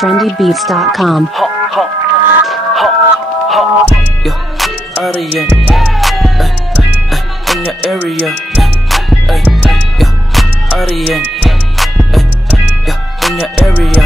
TrendyBeats.com. Yeah, out. In your area. Yeah, out in your area.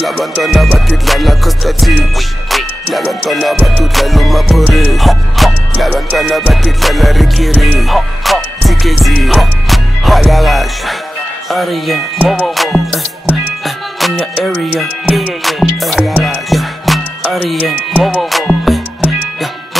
Lavanda, la batterie, la la costative. Levantana batutla no mapore Levantana batitlela rikiri TKZ Hala kahle Aria eh, eh, eh, In your area. Hala kahle Aria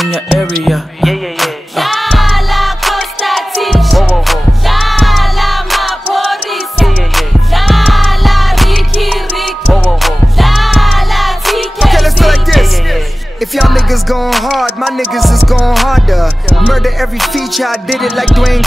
In your area. niggas going hard, my niggas is going harder. Murder every feature, I did it like Dwayne.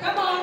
Come on.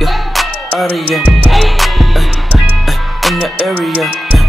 Yeah, out of here, eh, eh, eh, in the area.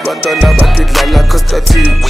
labantwana bakudlala costatic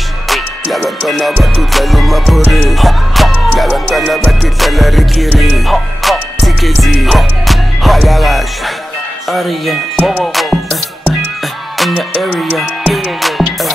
labantwana bakudlala umapore labantwana bakudlala rikiri tkz hala kahle Arian, whoa, whoa, whoa. Uh, eh, uh, eh, in your area, uh,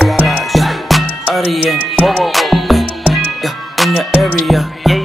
yeah, Arian, whoa, whoa, whoa. Uh, yeah, in your area. Yeah.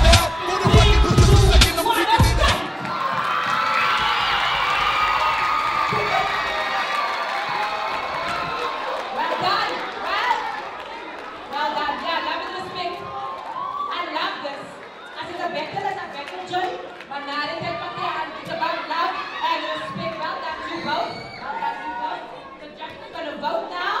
better as a better journey. But marriage and family, and it's about love and respect. Well, that's you vote. Well, that's you vote. The judges are going to vote now.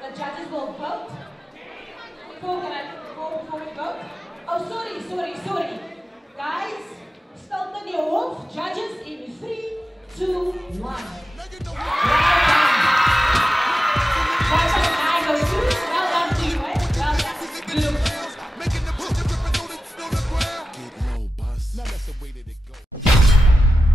The judges will vote. Before, can I, before, before we vote? Oh, sorry, sorry, sorry. Guys, stand the your wolf. Judges in three, two, one.